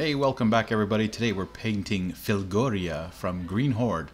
Hey, welcome back everybody. Today we're painting Fylguria from Green Horde,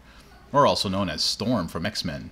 or also known as Storm from X-Men.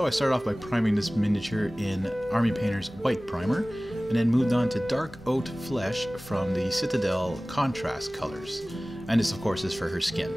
So I started off by priming this miniature in Army Painter's white primer, and then moved on to Darkoath Flesh from the Citadel Contrast colors. And this of course is for her skin.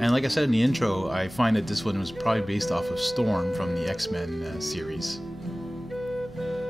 And like I said in the intro, I find that this one was probably based off of Storm from the X-Men uh, series.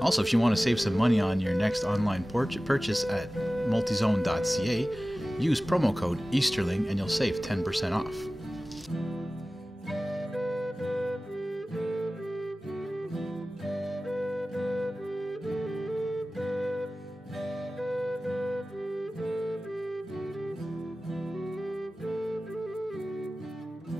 Also, if you want to save some money on your next online purchase at multizone.ca, use promo code Easterling and you'll save 10% off.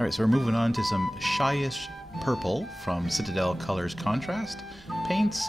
Alright, so we're moving on to some Shyish Purple from Citadel Colors Contrast paints.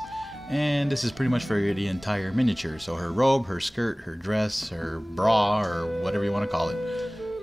And this is pretty much for the entire miniature. So her robe, her skirt, her dress, her bra, or whatever you want to call it.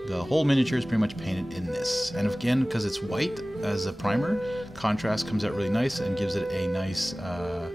The whole miniature is pretty much painted in this. And again, because it's white as a primer, contrast comes out really nice and gives it a nice, uh,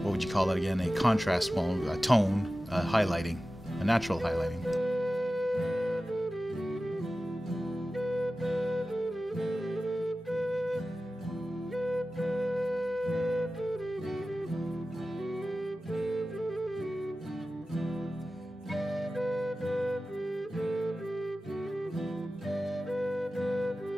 what would you call that again? A contrast, well, a tone, a highlighting, a natural highlighting.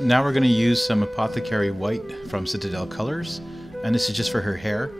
Now we're going to use some Apothecary White from Citadel Colors, and this is just for her hair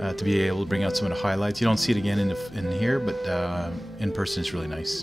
uh, to be able to bring out some of the highlights. You don't see it again in, the, in here, but uh, in person it's really nice.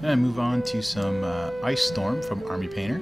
And I move on to some uh, Ice Storm from Army Painter,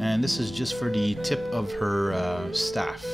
and this is just for the tip of her uh, staff.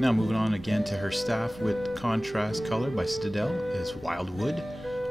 Now moving on again to her staff with contrast color by Citadel is Wildwood.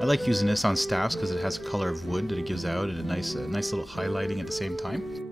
I like using this on staffs because it has a color of wood that it gives out and a nice, a nice little highlighting at the same time.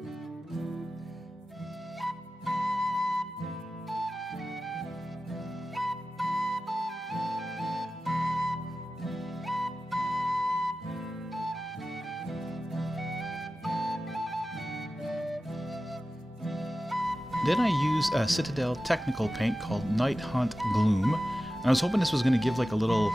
Then I used a Citadel technical paint called Nighthaunt Gloom. And I was hoping this was going to give like a little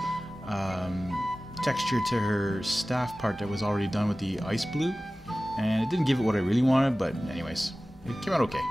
um, texture to her staff part that was already done with the ice blue. And it didn't give it what I really wanted, but anyways, it came out okay.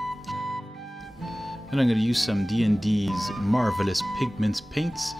Then I'm going to use some D&D's Marvelous Pigments paints,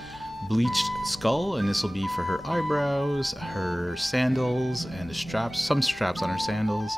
Bleached Skull, and this will be for her eyebrows, her sandals, and the straps, some straps on her sandals,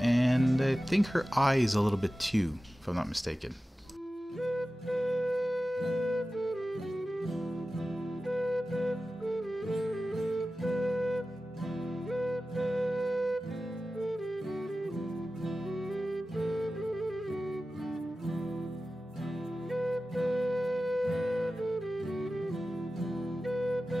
and I think her eye is a little bit too, if I'm not mistaken.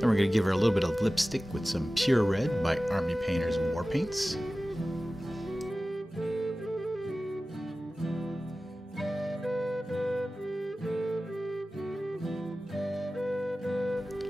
Then we're going to give her a little bit of lipstick with some Pure Red by Army Painters War Paints.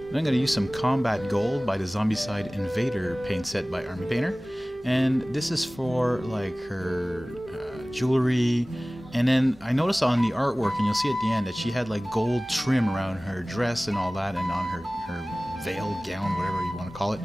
Then I'm going to use some Combat Gold by the Zombicide Invader paint set by Army Painter. And this is for like her uh, jewelry. And then I noticed on the artwork, and you'll see at the end, that she had like gold trim around her dress and all that, and on her, her veil, gown, whatever you want to call it.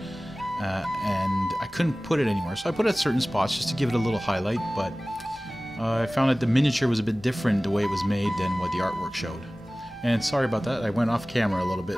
Uh, and I couldn't put it anywhere. So I put it at certain spots just to give it a little highlight, but uh, I found that the miniature was a bit different the way it was made than what the artwork showed. And sorry about that, I went off camera a little bit.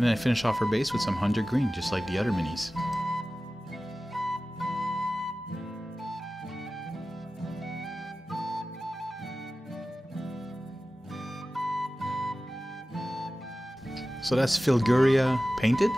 And then I finish off her base with some Hunter Green, just like the other minis. So that's Fylguria painted.